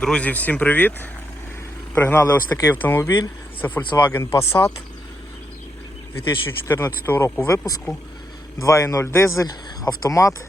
Друзі, всім привіт! Пригнали ось такий автомобіль. Це Volkswagen Passat 2014 року випуску. 2.0 дизель, автомат,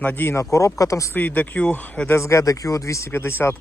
надійна коробка там стоїть DQ, DSG DQ 250.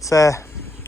Це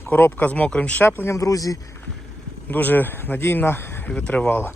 коробка з мокрим щепленням, друзі. Дуже надійна і витривала.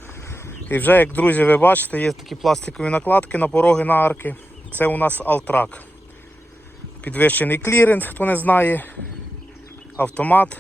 І вже, як друзі, ви бачите, є такі пластикові накладки на пороги на арки. Це у нас Altrac. Підвищений кліринг, хто не знає. Автомат.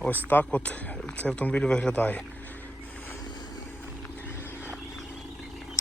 Ось так от цей автомобіль виглядає.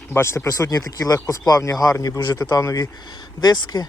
Бачите, присутні такі легкосплавні, гарні, дуже титанові диски.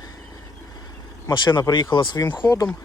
Машина приїхала своїм ходом.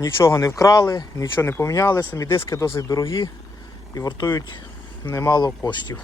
Нічого не вкрали, нічого не поміняли, самі диски досить дорогі і вартують немало коштів.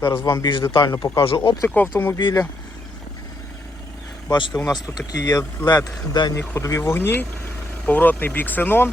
Зараз вам більш детально покажу оптику автомобіля. Бачите, у нас тут такі є LED денні ходові вогні, поворотний бік ксенон.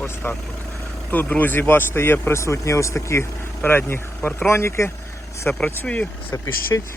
Ось так. От. Тут, друзі, бачите, є присутні ось такі передні партроніки. Все працює, все піщить.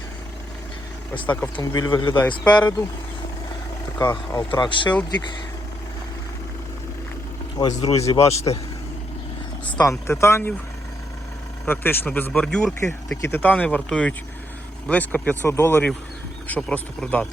Ось так автомобіль виглядає спереду. Така Altrac Shieldік. Ось, друзі, бачите, стан титанів. Практично без бордюрки. Такі титани вартують близько 500 доларів, якщо просто продати.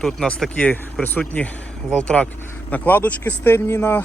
Тут у нас такі присутні Валтрак накладочки стильні на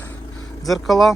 дзеркала.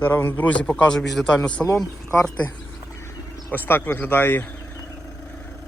Зараз вам, друзі, покажу більш детально салон, карти. Ось так виглядає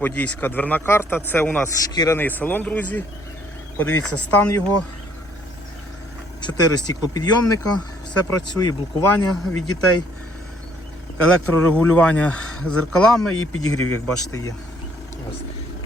водійська дверна карта. Це у нас шкіряний салон, друзі. Подивіться стан його. Чотири стіклопідйомника, все працює, блокування від дітей, електрорегулювання зеркалами і підігрів, як бачите, є.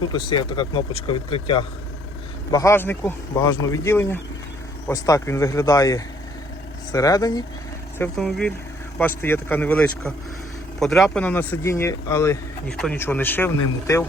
Тут ось є така кнопочка відкриття багажнику, багажного відділення. Ось так він виглядає всередині цей автомобіль. Бачите, є така невеличка подряпина на сидінні, але ніхто нічого не шив, не мутив.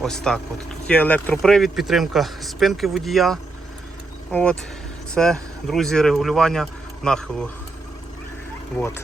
Ось так. От. Тут є електропривід, підтримка спинки водія. От. Це, друзі, регулювання нахилу. От.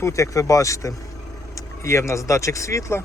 Тут, як ви бачите, є в нас датчик світла.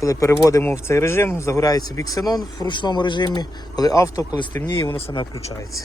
Коли переводимо в цей режим, загоряється біксенон в ручному режимі, коли авто, коли стемніє, воно саме включається.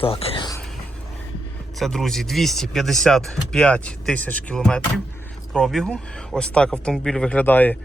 Так. Це, друзі, 255 тисяч кілометрів пробігу. Ось так автомобіль виглядає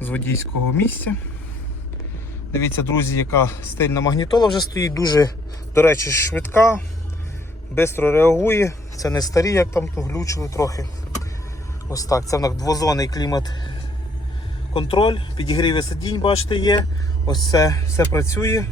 з водійського місця. Дивіться, друзі, яка стильна магнітола вже стоїть, дуже, до речі, швидка, швидко реагує. Це не старі, як там то глючили трохи. Ось так, це в нас двозонний клімат контроль, підігріві сидінь, бачите, є. Ось це все працює,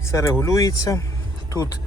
все регулюється. Тут,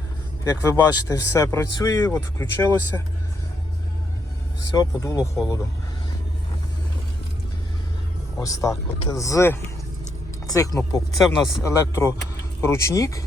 як ви бачите, все працює, от включилося. Все, подуло холодом. Ось так. От. З цих кнопок це в нас електроручник.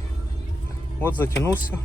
От затягнувся,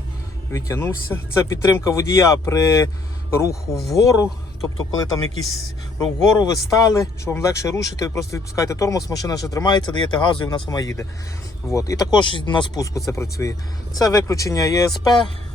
відтягнувся. Це підтримка водія при руху вгору. Тобто, коли там якийсь рух вгору, ви стали, щоб вам легше рушити, ви просто відпускаєте тормоз, машина ще тримається, даєте газу і вона сама їде. От. І також на спуску це працює. Це виключення ЄСП,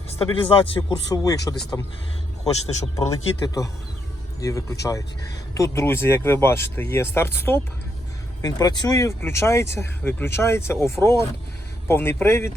стабілізацію курсову, якщо десь там хочете, щоб пролетіти, то її виключають. Тут, друзі, як ви бачите, є старт-стоп. Він працює, включається, виключається, оффроад, повний привід.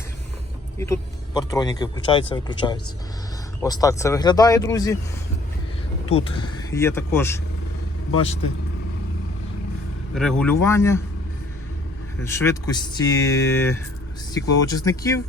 І тут партроніки включаються, виключаються. Ось так це виглядає, друзі. Тут є також, бачите, регулювання швидкості стіклоочисників.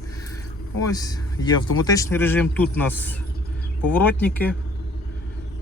Ось, є автоматичний режим. Тут у нас поворотники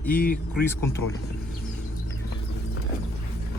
і круїз-контроль.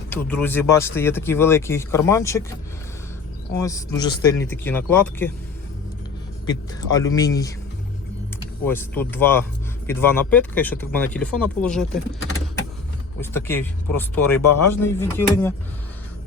Тут, друзі, бачите, є такий великий карманчик. Ось, дуже стильні такі накладки під алюміній. Ось тут два, під два напитка, і ще так можна телефона положити. Ось такий просторий багажний відділення.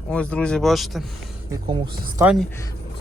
Ось, друзі, бачите, в якому стані.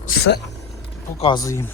Все показуємо.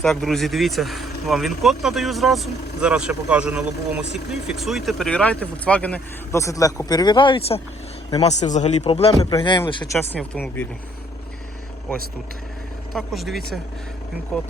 Так, друзі, дивіться, вам він код надаю зразу. Зараз ще покажу на лобовому стіклі. Фіксуйте, перевіряйте, Volkswagen досить легко перевіряються. Нема з цим взагалі проблем, ми пригняємо лише частні автомобілі. Ось тут. Також дивіться він код.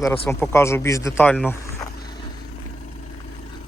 Зараз вам покажу більш детально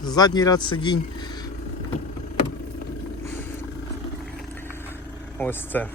задній ряд сидінь. Ось це.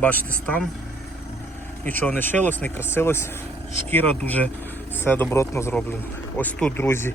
Бачите, стан. Нічого не шилось, не красилось. Шкіра дуже все добротно зроблено. Ось тут, друзі.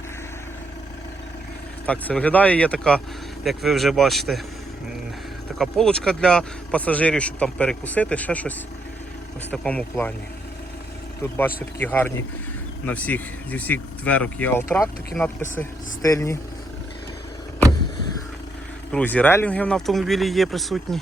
Так це виглядає. Є така, як ви вже бачите, така полочка для пасажирів, щоб там перекусити, ще щось ось в такому плані. Тут бачите такі гарні на всіх, зі всіх дверок є Алтрак, такі надписи стильні. Друзі, релінги на автомобілі є присутні.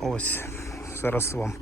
Ось, зараз вам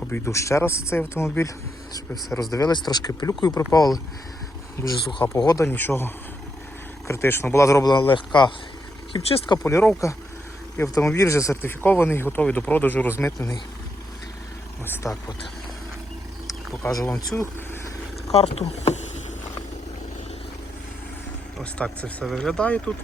обійду ще раз цей автомобіль, щоб ви все роздивились, трошки пилюкою припали. Дуже суха погода, нічого критичного. Була зроблена легка хімчистка, поліровка. І автомобіль вже сертифікований, готовий до продажу, розмитнений. Ось так от. Покажу вам цю карту. Ось так це все виглядає тут.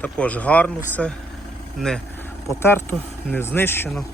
Також гарно все, не потерто, не знищено.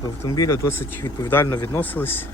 До автомобіля досить відповідально відносились.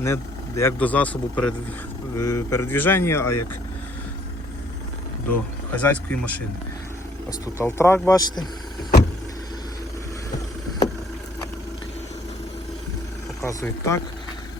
Не як до засобу е, передвіження, а як до хазяйської машини. Ось тут алтрак, бачите. Показують так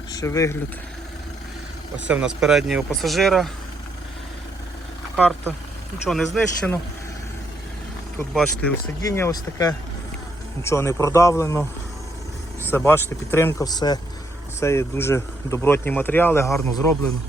ще вигляд. Ось це в нас переднього пасажира. Карта. Нічого не знищено. Тут бачите сидіння ось таке, нічого не продавлено. Все бачите, підтримка, все. Це є дуже добротні матеріали, гарно зроблено.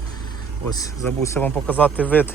Ось, забувся вам показати вид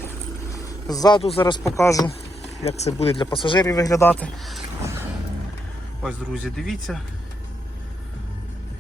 ззаду, зараз покажу, як це буде для пасажирів виглядати. Ось, друзі, дивіться.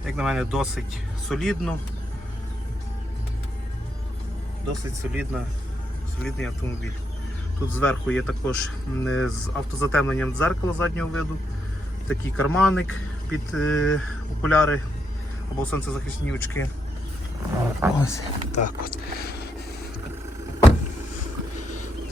Як на мене, досить солідно. Досить солідна, солідний автомобіль. Тут зверху є також з автозатемненням дзеркала заднього виду, такий карманик під е, окуляри або сонцезахисні очки. Ось так от.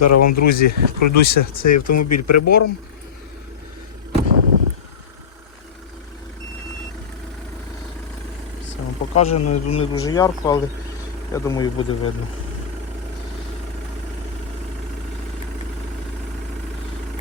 Зараз вам, друзі, пройдуся цей автомобіль прибором. Все вам покаже, ну не дуже ярко, але я думаю буде видно.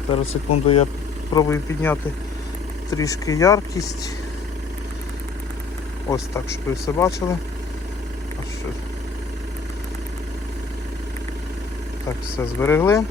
Зараз секунду я пробую підняти трішки яркість. Ось так, щоб ви все бачили. А що? Так, все зберегли.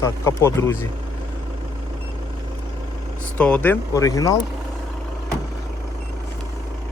Так, капот, друзі. 101 оригінал.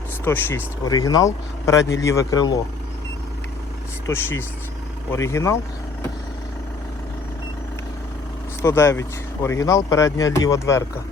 106 оригінал, переднє ліве крило 106 оригінал, 109 оригінал, передня ліва дверка,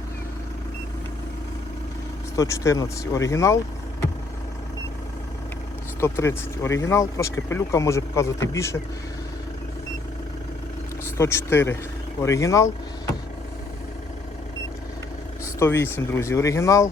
114 оригінал, 130 оригінал, трошки пилюка може показувати більше, 104 оригінал, 108, друзі, оригінал.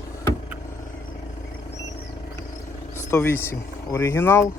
108 оригінал,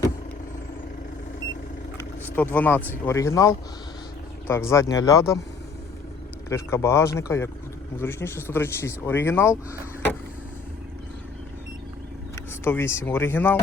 112 оригінал. Так, задня ляда, кришка багажника, як зручніше, 136 оригінал, 108 оригінал,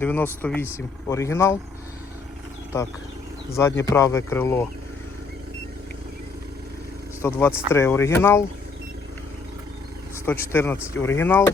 98 оригінал. Так, заднє праве крило. 123 оригінал, 114 оригінал.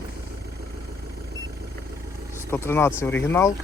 113 оригінал,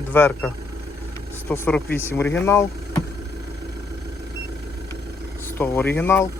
дверка. 148 оригінал, 100 оригінал,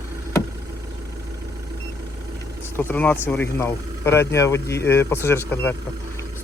113 оригінал, передня воді... е, пасажирська дверка,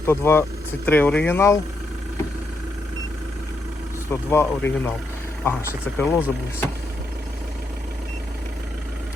123 оригінал, 102 оригінал. Ага, ще це крило забувся.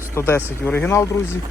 110 оригінал, друзі.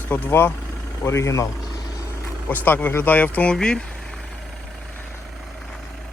102 оригінал. Ось так виглядає автомобіль.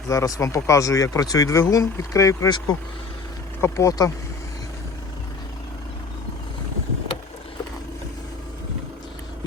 Зараз вам покажу, як працює двигун, відкрию кришку капота.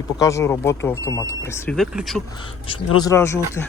І покажу роботу автомату. Пристрій виключу, щоб не розражувати.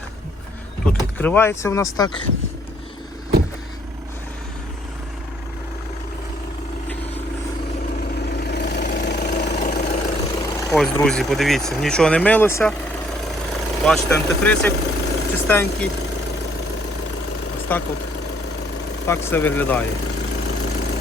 Тут відкривається в нас так. Ось, друзі, подивіться, нічого не милося. Бачите, антифризик чистенький. Ось так от так все виглядає.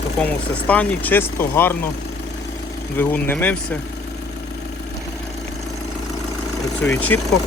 В такому все стані, чисто, гарно, двигун не мився. Працює чітко,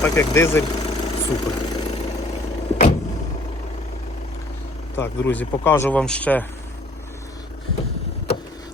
так як дизель, супер. Так, друзі, покажу вам ще.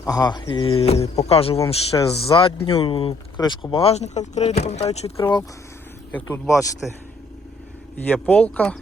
Ага, і покажу вам ще задню кришку багажника відкрию, не пам'ятаю, чи відкривав. Як тут бачите, є полка.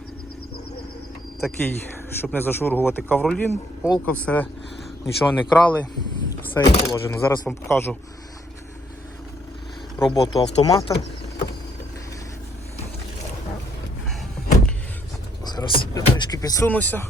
Такий, щоб не зашургувати кавролін, полка, все, нічого не крали, все як положено. Зараз вам покажу роботу автомата. Зараз трішки підсунуся.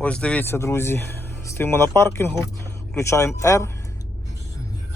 Ось дивіться, друзі, стоїмо на паркінгу, включаємо R.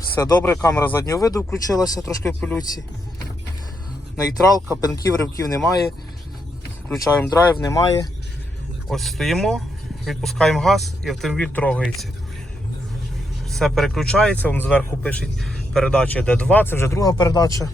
Все добре, камера заднього виду включилася трошки в пилюці. Нейтралка, пенків, ривків немає. Включаємо драйв, немає. Ось стоїмо, відпускаємо газ і автомобіль трогається. Все переключається, вон зверху пише передача D2, це вже друга передача.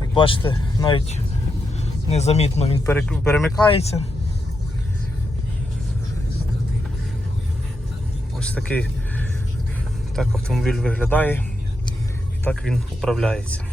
Як бачите, навіть незамітно він перемикається. Ось такий так автомобіль виглядає так він управляється.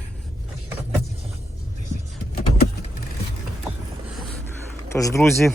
Тож, друзі,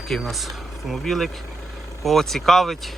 такий у нас автомобілик. Кого цікавить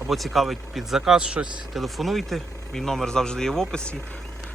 або цікавить під заказ щось, телефонуйте. Мій номер завжди є в описі.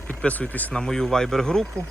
Підписуйтесь на мою Viber групу.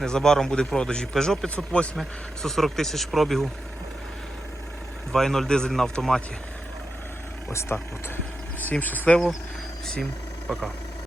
Незабаром буде в продажі Peugeot 508 140 тисяч пробігу. 2.0 дизель на автоматі. Ось так от. Всім щасливо, всім пока.